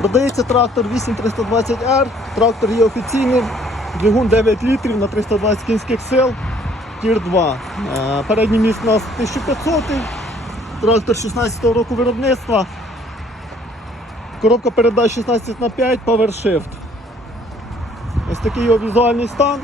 Продається трактор 8320R, трактор є офіційним, двигун 9 літрів на 320 кінських сил, тір 2. Е, Передній міст у нас 1500, трактор 16 року виробництва, коробка передач 16 на 5 PowerShift. Ось такий його візуальний стан.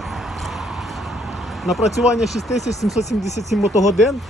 Напрацювання 6777 мотогодин.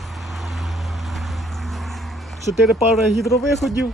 4 пари гідровиходів.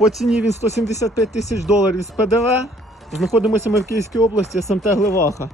По ціні він 175 тисяч доларів з ПДВ. Знаходимося ми в Київській області, СМТ Гливаха.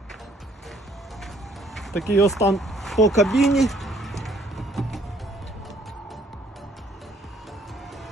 Такий його стан по кабіні.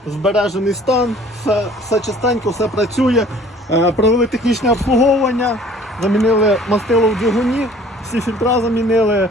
Збережений стан, все, все чистенько, все працює. Е, Провели технічне обслуговування, замінили мастило в двигуні, всі фільтра замінили.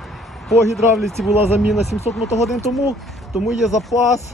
По гідравліці була заміна 700 мотогодин тому, тому є запас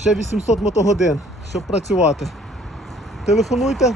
ще 800 мотогодин, щоб працювати. Телефонуйте,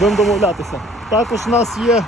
будемо домовлятися. Також у нас є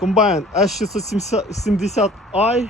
комбайн S670i.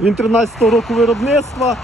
Він 13 року виробництва.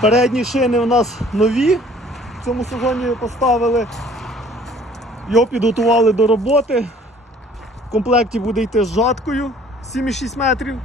Передні шини у нас нові. В цьому сезоні поставили. Його підготували до роботи. В комплекті буде йти з жаткою 7,6 метрів.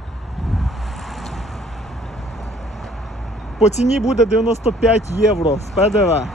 По ціні буде 95 євро з ПДВ.